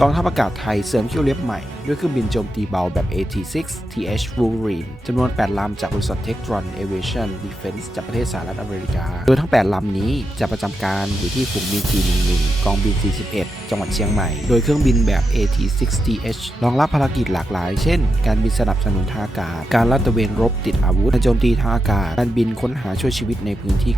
กองทัพอากาศไทยเสริมเขี้ยวเล็บใหม่ด้วยเครื่องบินโจมตีเบาแบบ AT-6 TH Wolverine จำนวน 8 ลำจากบริษัท Textron Aviation Defense จากประเทศสหรัฐอเมริกา โดยทั้ง 8 ลำนี้จะประจำการอยู่ที่ฝูงบิน G11 กองบิน 41 จังหวัดเชียงใหม่ โดยเครื่องบินแบบ AT-6 TH รองรับภารกิจหลากหลาย เช่น การบินสนับสนุนทางอากาศ การลาดตระเวนรบติดอาวุธการโจมตีทางอากาศ การบินค้นหาช่วยชีวิตในพื้นที่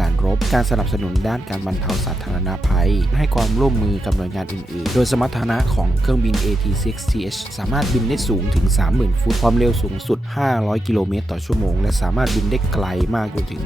การรบ การสนับสนุนด้านการบรรเทาสาธารณภัย ให้ความร่วมมือกับหน่วยงานอื่นๆ โดยสมรรถนะของเครื่องบิน AT-6TH สามามารถบินได้สูงถึง 30,000 ฟุต ความเร็วสูงสุด 500 กิโลเมตรต่อชั่วโมง และสามารถบินได้ไกลมากจนถึง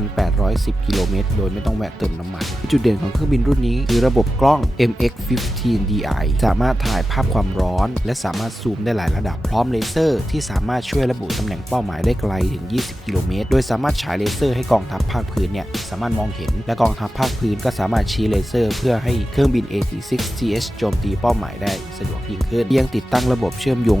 1,810 กิโลเมตร โดยไม่ต้องแวะเติมน้ำมัน จุดเด่นของเครื่องบินรุ่นนี้ คือระบบกล้อง MX-15DI สามารถถ่ายภาพความร้อน และสามารถซูมได้หลายระดับ พร้อมเลเซอร์ที่สามารถช่วยระบุตำแหน่งเป้าหมายได้ไกลถึง 20 กิโลเมตร โดยสามารถฉายเลเซอร์ให้กองทัพภาคพื้นเนี่ยสามารถมองเห็น และกองทัพภาคพื้นก็สามารถชี้เลเซอร์ เพื่อให้เครื่องบิน AT-6TH โจมตีเป้าหมายได้สะดวกยิ่งขึ้นยังติดตั้งระบบเชื่อมโยง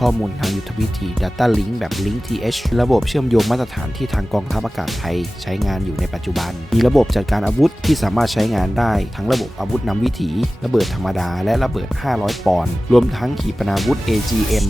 ข้อมูลทางยุทธวิธี Data Link แบบ Link TH ระบบเชื่อมโยงมาตรฐานที่ทางกองทัพอากาศไทยใช้งานอยู่ในปัจจุบัน มีระบบจัดการอาวุธที่สามารถใช้งานได้ ทั้งระบบอาวุธนำวิถีระเบิดธรรมดาและระเบิด 500 ปอนด์รวมทั้งขีปนาวุธ AGM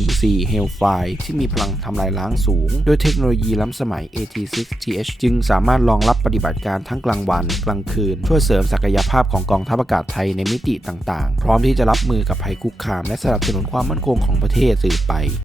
114 Hellfire ที่มีพลังทำลายล้างสูง ด้วยเทคโนโลยีล้ำสมัย AT-6TH จึงสามารถรองรับปฏิบัติการทั้งกลางวัน กลางคืน ช่วยเสริมศักยภาพของกองทัพอากาศไทยในมิติต่างๆ พร้อมที่จะรับมือกับภัยคุกคามและสนับสนุนความความมั่นคงของประเทศสืบไป